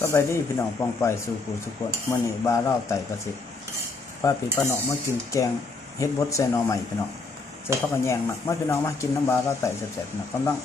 สบายดีพี่น้องปองไปสู่ผู้ทุกคนมื่อนี้บาเล่าไต่กระสิพาพี่ป้าน้อมากินแกงเฮ็ดบดใส่หนอใหม่พี่น้องเจ้าพักกันแยงหนักมาพี่น้องมากินน้ำบาเล่าไต่แซ่บๆน้องกำลัง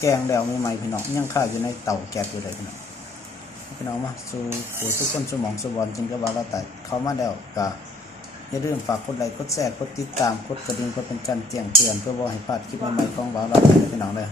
แกงแล้วใหม่ๆพี่น้องยังข้าวอยู่ในเตาแก๊สอยู่เลยพี่น้องพี่น้องมาสู่ผู้ทุกคนสมองสบอนกินกับบาเล่าไต่เข้ามาแล้วก็อย่าลืมฝากกดไลค์กดแชร์กดติดตามกดกระดิ่งเพื่อเป็นการแจ้งเตือนเพื่อบ่ให้พลาดคลิปใหม่ๆของบาเล่าไต่พี่น้องเลย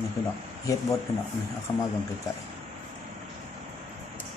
นี่พี่น้องเฮ็ดบดพี่น้องนี่เอาเข้ามาลงใกล้ๆ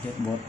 เฮ็ดบด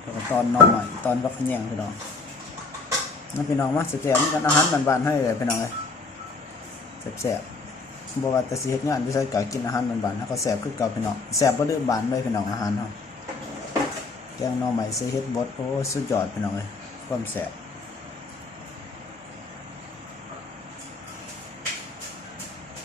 แล้วก็ตอนน้องใหม่ตอนบักขะแยงพี่น้องนั่นพี่น้องมาแซ่บๆกันอาหารบานๆให้เลยพี่น้องเลยแซ่บๆบ่ว่าแต่สิเฮ็ดงานที่ใช้ก็กินอาหารบานๆแล้วก็แซ่บคือเก่าพี่น้องแซ่บบ่ลืมบานไว้พี่น้องอาหารเฮาะแกงน่อใหม่ใส่เฮ็ดบดโอ้สุดยอดพี่น้องเลยความแซ่บ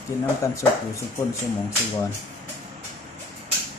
กินน้ำกันสุกอยู่สุกคนสุหมองสุวร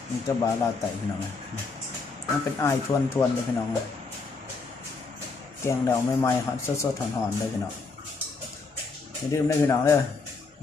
มันจะบาลาไตพี่น้องเลยมันเป็นไอทวนทวนเลยพี่น้องเลยแกงเดาไม่ไหม้ๆหอนสดสดหอนหอนๆเลยพี่น้องอย่าลืมได้พี่น้องเลย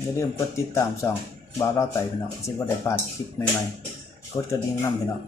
อย่าลืมกดติดตามช่องบาลาไตพี่น้องสิบ่ได้พลาดคลิปใหม่ๆกดกระดิ่งน้ำพี่น้อง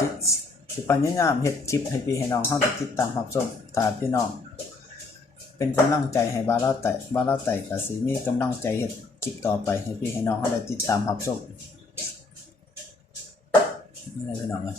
สิสิพยายามเฮ็ดคลิปให้พี่ให้น้องเฮาได้ติดตามรับชมถ้าพี่น้อง เป็นกำลังใจให้บาลาไต่บาลาไต่กับสีมีกำลังใจเฮ็ดคลิปต่อไปให้พี่ให้น้องเขาได้ติดตามรับชมนี่เลยพี่น้องเลย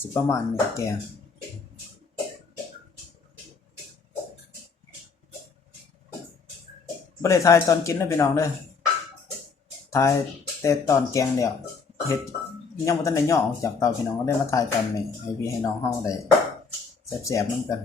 สิประมาณนี้แกงบ่ได้ทายตอนกินนะพี่น้องเด้อทายแต่ตอนแกงเดียวเฮ็ดยังบ่ทันได้ย่อออกจากเตาพี่น้องก็ได้มาทายตอนนี้ให้พี่ให้น้องเฮาได้แซ่บๆนํกัน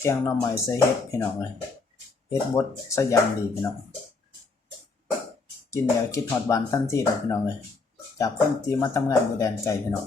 แกงหน่อไม้ใส่เห็ดพี่น้องเลยเห็ดบดสยามดีพี่น้องกินแล้วคิดฮอดบานทันทีเลยพี่น้องเลยจากคนที่มาทำงานอยู่แดนไกลพี่น้อง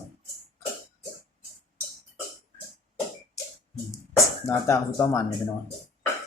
หน้าตาคือประมาณนี้พี่น้อง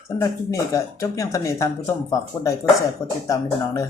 สำหรับคลิปนี้ก็จบเพียงเท่านี้ท่านผู้ชมฝากกดไลค์กดแชร์กดติดตามให้พี่น้องเด้อ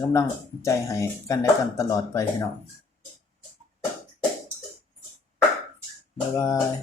กำลังใจให้กันและกันตลอดไปพี่น้องบ๊ายบาย